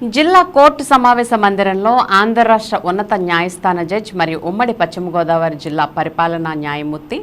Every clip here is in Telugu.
జిల్లా కోర్టు సమావేశ మందిరంలో ఆంధ్ర రాష్ట్ర ఉన్నత న్యాయస్థాన జడ్జ్ మరియు ఉమ్మడి పశ్చిమ గోదావరి జిల్లా పరిపాలనా న్యాయమూర్తి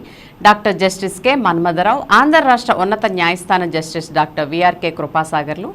doctor justice K. Manmadharao Andhra రాష్ట్ర ఉన్నత న్యాయస్థాన జస్టిస్ డాక్టర్ విఆర్కే కృపాసాగర్లు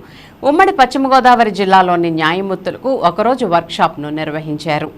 ఉమ్మడి పశ్చిమ గోదావరి జిల్లాలోని న్యాయమూర్తులకు ఒకరోజు వర్క్షాప్ను నిర్వహించారు.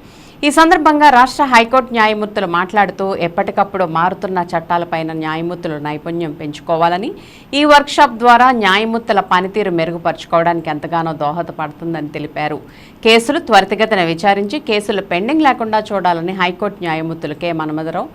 ఈ సందర్భంగా రాష్ట్ర హైకోర్టు న్యాయమూర్తులు మాట్లాడుతూ ఎప్పటికప్పుడు మారుతున్న చట్టాలపైన న్యాయమూర్తులు నైపుణ్యం పెంచుకోవాలని ఈ వర్క్షాప్ ద్వారా న్యాయమూర్తుల పనితీరు మెరుగుపరుచుకోవడానికి ఎంతగానో దోహదపడుతుందని తెలిపారు. కేసులు త్వరితగతిన విచారించి కేసులు పెండింగ్ లేకుండా చూడాలని హైకోర్టు న్యాయమూర్తులు కె. మన్మధరావు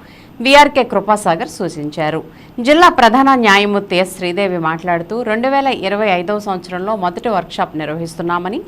వీఆర్కే కృపాసాగర్ సూచించారు. జిల్లా ప్రధాన న్యాయమూర్తి ఎస్ శ్రీదేవి మాట్లాడుతూ రెండు వేల ఇరవై ఐదవ సంవత్సరంలో మొదటి వర్క్షాప్ నిర్వహిస్తున్నామని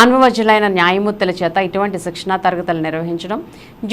అనుభవజ్ఞులైన న్యాయమూర్తుల చేత ఇటువంటి శిక్షణా తరగతులు నిర్వహించడం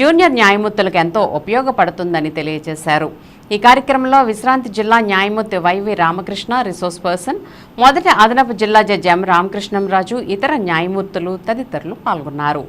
జూనియర్ న్యాయమూర్తులకు ఎంతో ఉపయోగపడుతుందని తెలియజేశారు. ఈ కార్యక్రమంలో విశ్రాంతి జిల్లా న్యాయమూర్తి వైవి రామకృష్ణ రిసోర్స్ పర్సన్ మొదటి అదనపు జిల్లా జడ్జి ఎం రామకృష్ణంరాజు ఇతర న్యాయమూర్తులు తదితరులు పాల్గొన్నారు.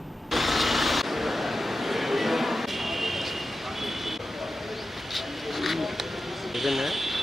सीज़न है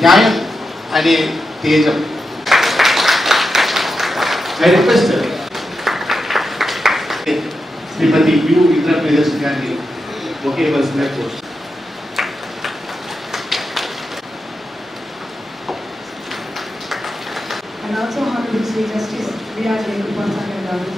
Yeah, yeah. అనే తేజం I request Srimati U Indra Priyadarshan గారిని ఒకే వలసిందిగా కోరుతున్నాను. and also Honorable Sri Justice V.R. Jayakumar Garu,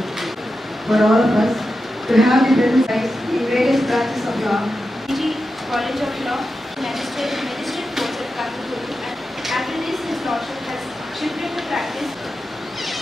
for all of us to have the benefits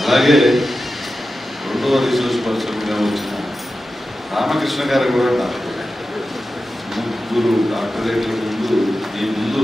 అలాగే రెండవ రిసోర్స్ పర్సన్గా వచ్చిన రామకృష్ణ గారు కూడా డాక్టర్. ముగ్గురు డాక్టరేట్ల ముందు ఈ ముందు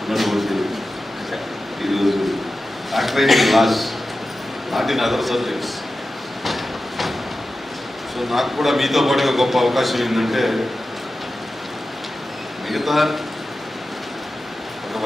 ఉన్నటువంటి ఈరోజు doctorate class laws not in other subjects. So నాకు కూడా మీతో పాటుగా గొప్ప అవకాశం ఏంటంటే మిగతా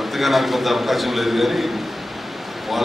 కొత్తగా నాకు కొంత అవకాశం లేదు కానీ వాళ్ళ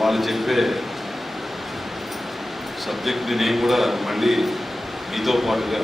వాళ్ళు చెప్పే సబ్జెక్ట్ని నేను కూడా మళ్ళీ మీతో పాటుగా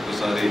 ఒకసారి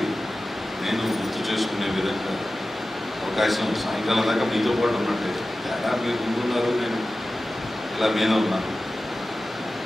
నేను గుర్తు చేసుకునే విధంగా అవకాశం సాయంకాలం దాకా మీతో పాటు ఉన్నట్టే తేడా మీరు ముందున్నారు నేను ఇలా మీద ఉన్నాను.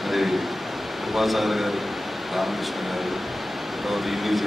మరి కృపాసాగర్ గారు రామకృష్ణ గారు తర్వాత evening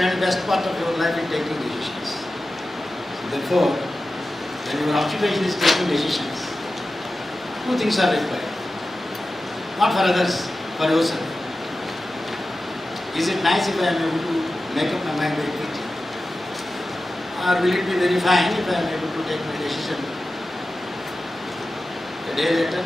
spend best part of your life in taking decisions. So therefore, when your occupation is taking decisions, two things are required. Not for others, for yourself. Is it nice if I am able to make up my mind very quickly? Or will it be very fine if I am able to take my decision a day later,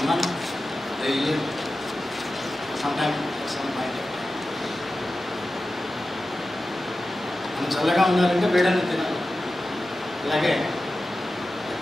a month, a year, sometime some point చల్లగా ఉన్నారంటే వేడని తినాలి అలాగే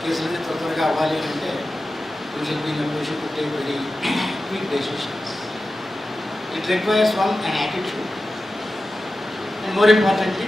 కేసులన్నీ త్వర త్వరగా అవ్వాలి అంటే you should be you should take very quick decisions it requires one and attitude and more importantly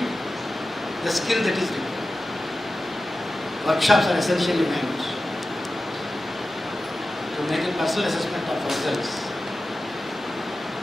the skill that is required workshops are essentially manage to make a personal assessment of results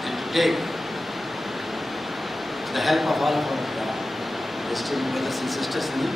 and to take the help of all of our uh, esteemed brothers and sisters in the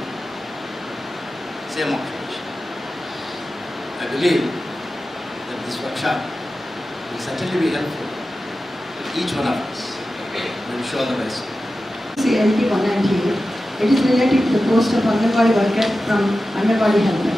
same occupation. I believe that this workshop will certainly be helpful to each one of us. You all the best. CLT 198. It is related to the post of Anganwadi worker from Anganwadi helper.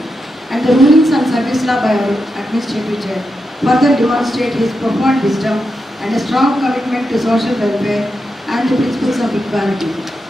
And the rulings on service law by our administrative judge further demonstrate his profound wisdom and a strong commitment to social welfare and the principles of equality.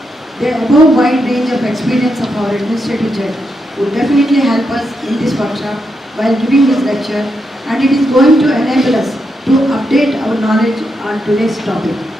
The above wide range of experience of our administrative judge would definitely help us in this workshop while giving this lecture and it is going to enable us to update our knowledge on today's topic.